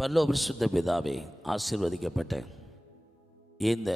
பரலோபரிசுத்த பிதாவே ஆசிர்வதிக்கப்பட்ட இந்த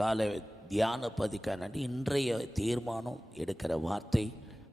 கால தியான பதிக்கான இன்றைய தீர்மானம் எடுக்கிற வார்த்தை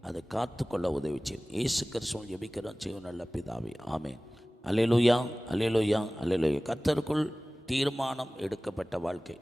அதை காத்துக்கொள்ள உதவி செய்யும் ஏசு கிறிஸ்துவன் ஜெபிக்கிறோம். செய்யும் நல்ல பிதாவே ஆமே அலையலுயா அலையலுயா அலையலுயா கத்தருக்குள் தீர்மானம் எடுக்கப்பட்ட வாழ்க்கை.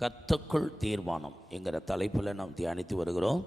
கத்தக்குள் தீர்மானம் என்கிற தலைப்பில் நாம் தியானித்து வருகிறோம்.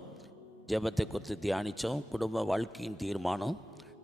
ஜெபத்தை குறித்து தியானித்தோம் குடும்ப வாழ்க்கையின் தீர்மானம்.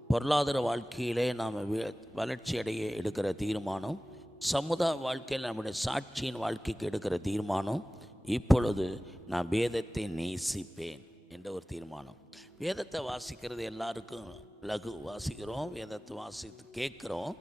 பொருளாதார வாழ்க்கையிலே நாம் வி- வளர்ச்சி அடைய எடுக்கிற தீர்மானம் சமுதாய வாழ்க்கையில் நம்முடைய சாட்சியின் வாழ்க்கைக்கு எடுக்கிற தீர்மானம் இப்பொழுது நான் வேதத்தை நேசிப்பேன் என்ற ஒரு தீர்மானம். வேதத்தை வாசிக்கிறது எல்லாருக்கும் லகு வாசிக்கிறோம் வேதத்தை வாசித்து கேட்குறோம்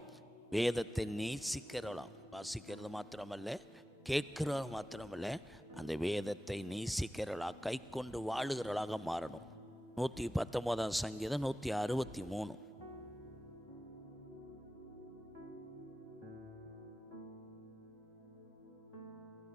வேதத்தை நேசிக்கிறலாம் வாசிக்கிறது மாத்திரமல்ல கேட்கிறவர்கள் மாத்திரமல்ல அந்த வேதத்தை நேசிக்கிறவளாக கை கொண்டு வாழுகிறவளாக மாறணும். நூற்றி பத்தொம்போதாம் சங்கீதம் நூற்றி அறுபத்தி மூணு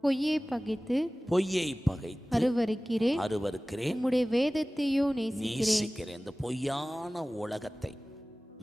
பொய்யை பகைத்து பொய்யை பகைத்து அருவருக்கிறேன். அருவருக்கிறேன். உம்முடைய வேதத்தையோ நேசிக்கிறேன். இந்த பொய்யான உலகத்தை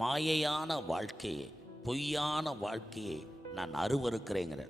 மாயையான வாழ்க்கையை பொய்யான வாழ்க்கையை நான் அருவருக்கிறேங்கிற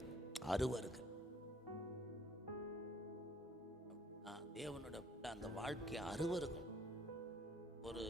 அருவருக்கிறேன் தேவனோட அந்த வாழ்க்கையை அருவருக்கணும். ஒரு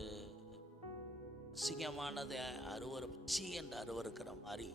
சிங்கமானது அருவரு சீ என்று அருவருக்கிற மாதிரி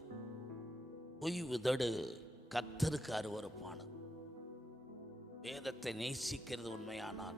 பொய் உதடு கத்தருக்கு அருவருப்பானது வேதத்தை நேசிக்கிறது உண்மையானால்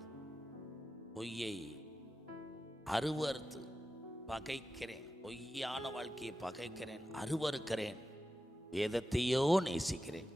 பொய்யை அருவறுத்து பகைக்கிறேன் பொய்யான வாழ்க்கையை பகைக்கிறேன் அருவறுக்கிறேன் வேதத்தையோ நேசிக்கிறேன்.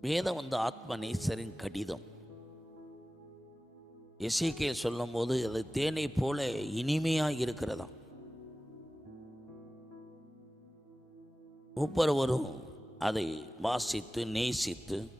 வேதம் வந்து ஆத்ம நேசரின் கடிதம். எசேக்கியே சொல்லும்போது அது தேனை போல இனிமையாக இருக்கிறதாம். ஒவ்வொருவரும் அதை வாசித்து நேசித்து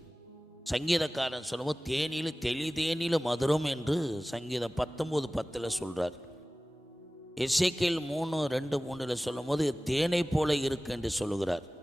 சங்கீதக்காரன் சொல்லும்போது தேனிலும் தெளிதேனிலும் மதுரம் என்று சங்கீதம் பத்தொம்போது பத்தில் சொல்கிறார் எசேக்கியேல் மூணு ரெண்டு மூணில் சொல்லும்போது தேனை போல இருக்கு என்று சொல்லுகிறார்.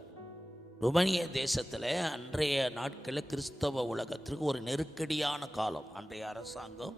ருமனிய தேசத்தில் அன்றைய நாட்களில் கிறிஸ்தவ உலகத்திற்கு ஒரு நெருக்கடியான காலம். அன்றைய அரசாங்கம்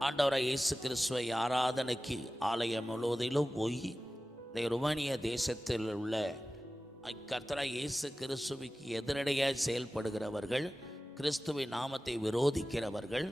ஆண்டவராக இயேசு கிறிஸ்துவை ஆராதனைக்கு ஆலயம் முழுவதிலும் போய் இந்த ருமனிய தேசத்தில் உள்ள கர்த்தராக இயேசு கிறிஸ்துவுக்கு எதிரடையாக செயல்படுகிறவர்கள் கிறிஸ்துவின் நாமத்தை விரோதிக்கிறவர்கள்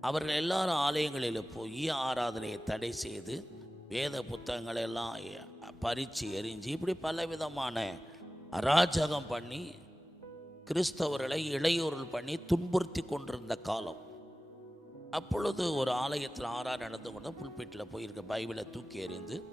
அவர்கள் எல்லாரும் ஆலயங்களில் போய் ஆராதனையை தடை செய்து வேத புத்தகங்களை எல்லாம் பறித்து எரிஞ்சு இப்படி பல விதமான அராஜகம் பண்ணி கிறிஸ்தவர்களை இளையோர்கள் பண்ணி துன்புறுத்தி கொண்டிருந்த காலம். அப்பொழுது ஒரு ஆலயத்தில் ஆறா நடந்து கொண்டு புல்பீட்டில் போயிருக்க பைபிளை தூக்கி எறிந்து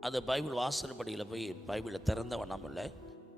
அது பைபிள் வாசல்படியில் போய் பைபிளை திறந்த வண்ணம் இல்லை.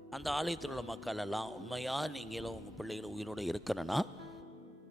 அந்த ஆலயத்தில் உள்ள மக்கள் எல்லாம் உண்மையாக நீங்களும் உங்கள் பிள்ளைகளும் உயிரோடு இருக்கணும்னா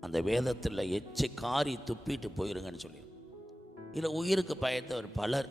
அந்த வேதத்தில் எச்சை காரி துப்பிட்டு போயிருங்கன்னு சொல்லி இதில் உயிருக்கு பயத்தவர் பலர்.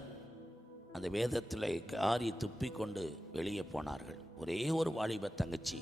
அந்த வேதத்தில் காரி துப்பி கொண்டு வெளியே போனார்கள். ஒரே ஒரு வாலிப தங்கச்சி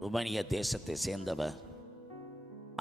ருமனிய தேசத்தை சேர்ந்தவர்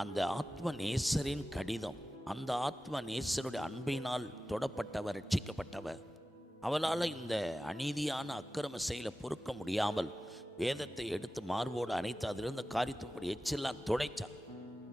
அந்த ஆத்ம நேசரின் கடிதம் அந்த ஆத்ம நேசருடைய அன்பினால் தொடப்பட்டவர் ரட்சிக்கப்பட்டவர் அவளால் இந்த அநீதியான அக்கிரம செயலை பொறுக்க முடியாமல் வேதத்தை எடுத்து மார்போடு அணைத்து அதிலிருந்து காரித்தும்படி எச்செல்லாம் துடைச்சான்.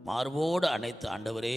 மார்போடு அணைத்து ஆண்டவரே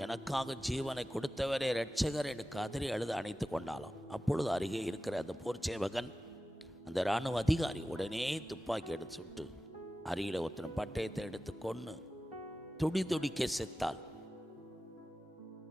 எனக்காக ஜீவனை கொடுத்தவரே ரட்சகர் என்று கதறி அழுது அணைத்து கொண்டாலும் அப்பொழுது அருகே இருக்கிற அந்த போர் சேவகன் அந்த இராணுவ அதிகாரி உடனே துப்பாக்கி எடுத்து சுட்டு அருகில் ஒருத்தன் பட்டயத்தை எடுத்து கொன்று துடி துடிக்க செத்தாள்.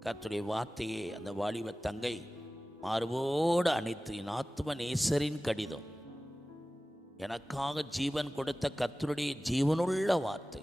கத்துடைய வார்த்தையை அந்த வாலிப தங்கை மார்போடு அணைத்து என் ஆத்ம நேசரின் கடிதம் எனக்காக ஜீவன் கொடுத்த கத்தருடைய ஜீவனுள்ள வார்த்தை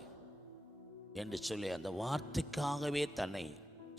என்று சொல்லி அந்த வார்த்தைக்காகவே தன்னை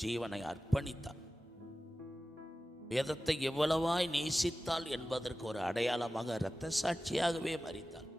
ஜீவனை அர்ப்பணித்தார். வேதத்தை எவ்வளவாய் நேசித்தாள் என்பதற்கு ஒரு அடையாளமாக இரத்த சாட்சியாகவே மறித்தாள்.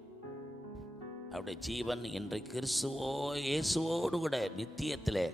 அவருடைய ஜீவன் இன்றை கிறிஸ்துவோ இயேசுவோடு கூட நித்தியத்தில்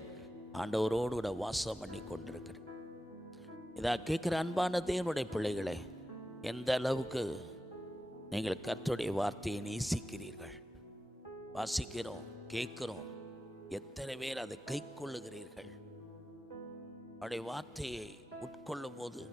ஆண்டவரோடு கூட வாசம் பண்ணி கொண்டிருக்கிறேன் இதா கேட்குற அன்பான தேவனுடைய பிள்ளைகளே எந்த அளவுக்கு நீங்கள் கர்த்துடைய வார்த்தையை நேசிக்கிறீர்கள்? வாசிக்கிறோம் கேட்குறோம் எத்தனை பேர் அதை கை கொள்ளுகிறீர்கள் அவருடைய வார்த்தையை உட்கொள்ளும் போது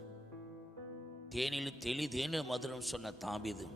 தேனில் தெளி மதுரம் சொன்ன தாபிது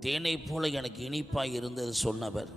தேனை போல எனக்கு இனிப்பாய் இருந்தது சொன்னவர்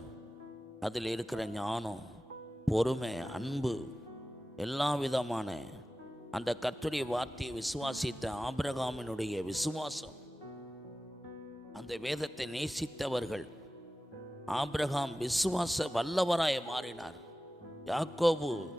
அதில் இருக்கிற ஞானம் பொறுமை அன்பு எல்லா விதமான அந்த கத்துடைய வார்த்தையை விசுவாசித்த ஆபிரகாமினுடைய விசுவாசம் அந்த வேதத்தை நேசித்தவர்கள் ஆபிரகாம் விசுவாச வல்லவராய் மாறினார். யாக்கோபு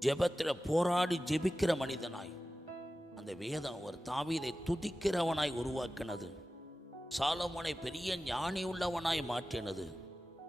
ஜெபத்தில் போராடி ஜெபிக்கிற மனிதனாய். அந்த வேதம் ஒரு தாவீதை துதிக்கிறவனாய் உருவாக்கினது. சாலமோனை பெரிய ஞானி உள்ளவனாய் மாற்றினது.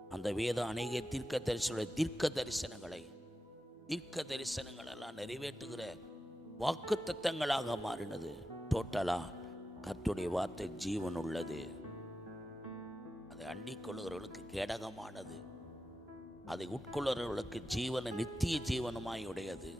அந்த வேதம் அநேக தீர்க்க தரிசன தீர்க்க தரிசனங்களை தீர்க்க தரிசனங்கள் எல்லாம் நிறைவேற்றுகிற வாக்கு தத்தங்களாக மாறினது டோட்டலா கத்துடைய வார்த்தை ஜீவன் உள்ளது அதை அண்டிக் கேடகமானது. அதை உட்கொள்கிறவர்களுக்கு ஜீவன நித்திய ஜீவனமாய் உடையது.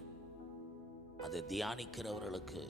அதை தியானிக்கிறவர்களுக்கு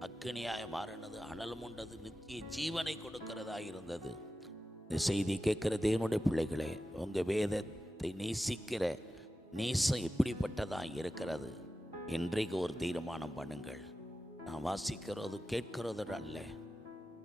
அக்கினியாய் மாறினது அனலும் உண்டது நித்திய ஜீவனை கொடுக்கிறதா இருந்தது. இந்த செய்தி கேட்கிற தேவனுடைய பிள்ளைகளே உங்கள் வேதத்தை நேசிக்கிற நேசம் எப்படிப்பட்டதாக இருக்கிறது? இன்றைக்கு ஒரு தீர்மானம் பண்ணுங்கள். நான் வாசிக்கிறது கேட்கிறது அல்ல.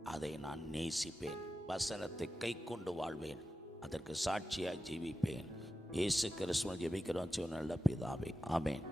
அதை நான் நேசிப்பேன். வசனத்தை கை கொண்டு வாழ்வேன். அதற்கு சாட்சியாக ஜீவிப்பேன். இயேசு கிறிஸ்துவன் ஜெபிக்கிறோம். சிவன் நல்ல பிதாவே. ஆமேன்.